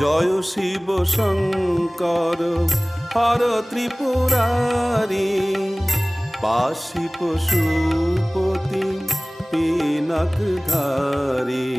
জয় শিব শঙ্কর, হর ত্রিপুরারি। পাশি পশুপতি পিনাক ধারি।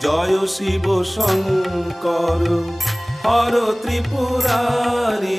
জয় শিব শঙ্কর, হর ত্রিপুরারি।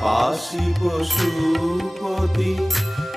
পাশি পশুপতি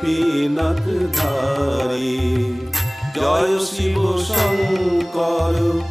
পিনাক ধারি। জয় শিব শঙ্কর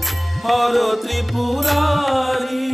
হর ত্রিপুরারি।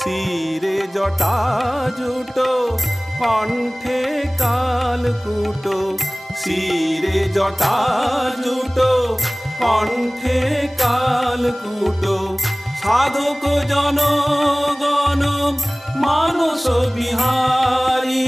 শিরে জটা জুটো কণ্ঠে কালকুটো শিরে জটা জুটো কণ্ঠে কালকুটো সাধক জনগণ, মানস বিহারী।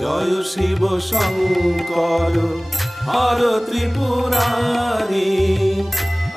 জয় শিব শঙ্কর, হর ত্রিপুরারি।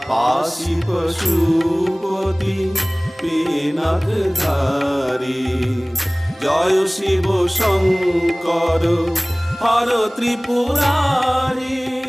পাশি পশুপতি পিনাক ধারি। জয় শিব শঙ্কর, হর ত্রিপুরারি।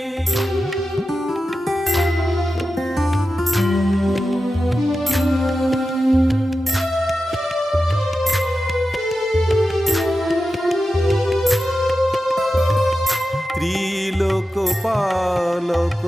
ত্রিলোক পালক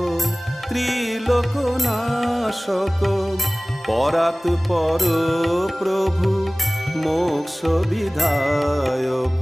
ত্রিলোক নাশক পরাত পর প্রভু মোক্ষ বিধায়ক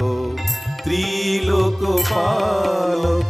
ত্রিলোক পালক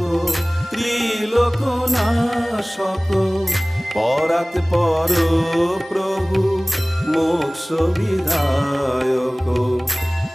ত্রিলোক নাশক পরাত পর প্রভু মোক্ষ বিধায়ক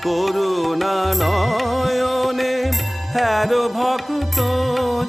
করুণা নয়নে হ্যার ভক্ত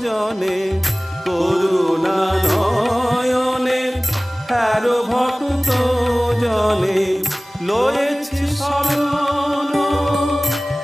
জনে করুণা নয়নে, হ্যার ভক্ত জনে, লয়েছি শরণ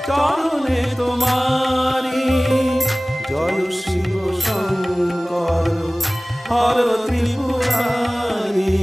চরণে তোমারি জয় শিব শঙ্কর, হর ত্রিপুরারি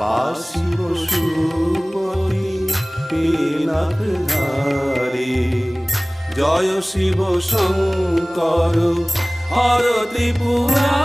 পাশি পশুপতি পিনাক ধারি জয় শিব শঙ্কর হর ত্রিপুরারি